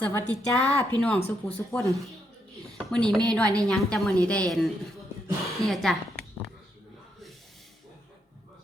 สวัสดีจ้าพี่น้องสุขุสุขคนมื่อนี้แม่น้อยในยังจ้ามื่อนี้ได้เห็นนี่ล่ะจ้ะ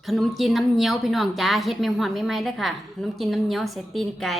ขนมจีนน้ำเงี้ยวพี่น้องจ้าเฮ็ดแม่หอนไม่ไหมได้อค่ะขนมจีนน้ำเงี้ยวใส่ตีนไก่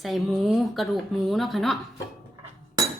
ใส่หมูกระดูกหมูเนาะค่ะเนาะ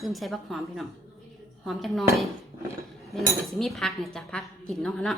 ลืมใส่บักหอมพี่น้องหอมจักหน่อยแม่น้อยก็สิมีผักเนี่ยจ้ะผักกินเนาะค่ะเนาะ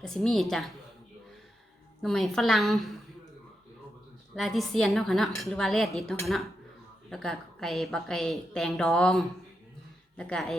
ก็สิมีจ้ะหน่อไม้ฝรั่ง ลาดิเซียนเนาะค่ะเนาะหรือว่าแรดดิดเนาะค่ะเนาะแล้วก็ไอ้บักไอ้แตงดอง แล้วก็ไอ้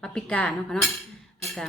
ปาปริก้าเนาะค่ะเนาะแล้วก็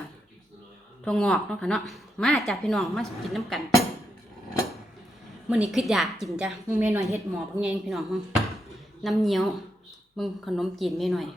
ถั่วงอกเนาะค่ะเนาะมาจ้ะพี่น้องมากินน้ำกันมื้อนี้คืออยากกินจ้ะมึงแม่หน่อยเฮ็ดหมอพวกนี้พี่น้องมึงน้ำเงี้ยวมึงขนมจีนแม่หน่อย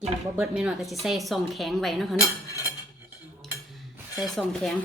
กินบ่เบิดแม่หน่อยก็สิใส่ซองแข็งไว้เนาะค่ะเนาะใส่ซองแข็ง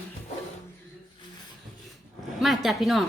มาจ้ะพี่น้อง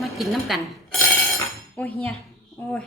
มากินน้ำกัน โอ้ยเฮียโอ้ย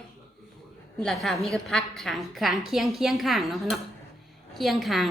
นี่แหละค่ะมีกระพักขางขางเคียงเคียงข้างเนาะค่ะเนาะเคียงข้าง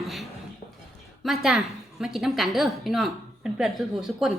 มาจ้ามากินน้ำกันเด้อพี่น้องเพื่อนๆสุขสุกคน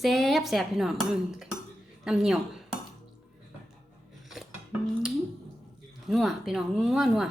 แซ่บแซ่บพี่น้องน้ำเหนียวนัวพี่น้องนัวนัว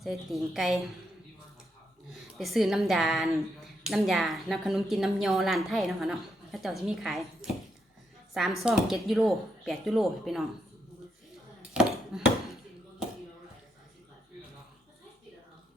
ใส่ตีนไก่ไปซื้อน้ำดานน้ำยาน้ำขนมจีนน้ำเยอร้านไทยเนาะค่ะเนาะพระเจ้าจะมีขาย สามซองเจ็ดยูโรแปดยูโรพี่น้อง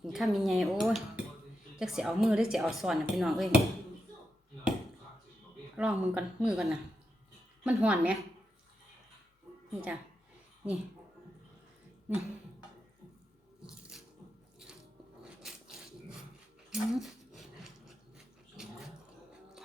กินข้าวมีไงโอ้ยจักเสียเอามือหรือเสียเอาซ้อนนะพี่น้องเอ้ยลองมือกันมือกันนะมันห่อนไหมนี่จ้ะนี่นี่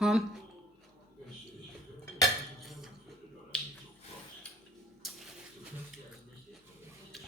หอม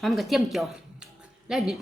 หอมกระเทียมเจียวแล้วดิบ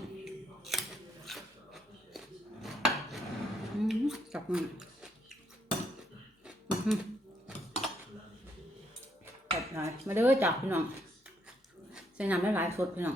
อืมจับมือจับหลายมาเด้อจับพี่น้องใส่น้ำได้หลายสดพี่น้อง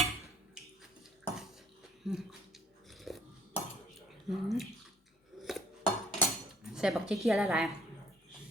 ใส่บักเคี้ยวหลาย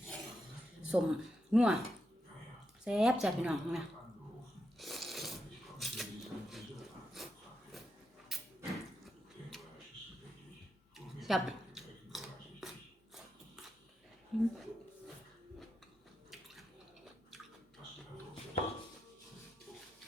ๆสมนัวแซ่บจ้ะพี่น้องนะ จับ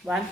หวาน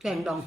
แกงดอง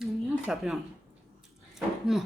อืมจั บพี่น้องอืม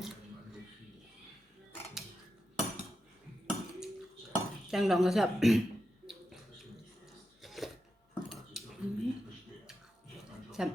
แกงดองก็แซ่บอืมแซ่บ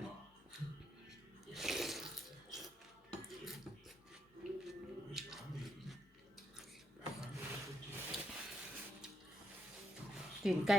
ตีนไก่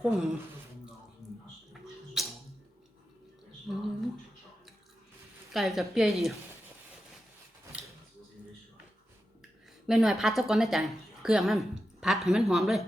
ข้งอืม ไก่กับเปรี้ยวดีแม่หน่อยพัดเจ้าก่อนนะจ๊ะเครื่องมันพัดให้มันหอมเลย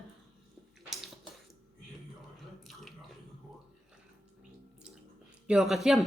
เกี่ยวกระเทียม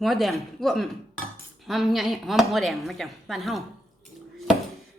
หัวแดงว่าหอมใหญ่หอมหัวแดงมาจากบ้านเฮา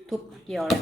ทุบเกี่ยวเลย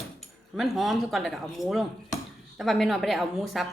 มันหอมทุกก่อนแล้วก็เอาหมูลง แต่ว่าแม่น้อยไม่ได้เอาหมูสับ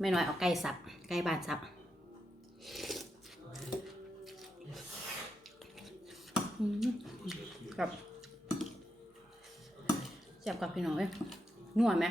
แม่น้อยเอาไก่สับ ไก่บ้านสับ อืมครับแซ่บกับพี่น้องเอ้ยนัวไหม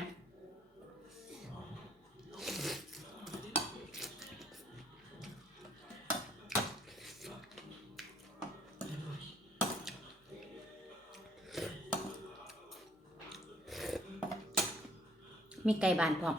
มีไก่บานพร้อม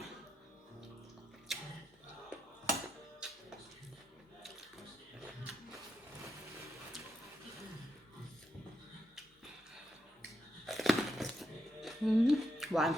หวาน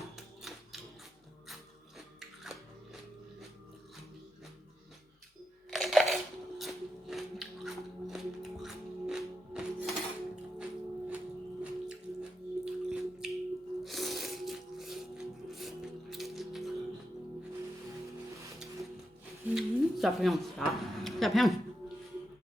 จับแห้งจับจับแห้ง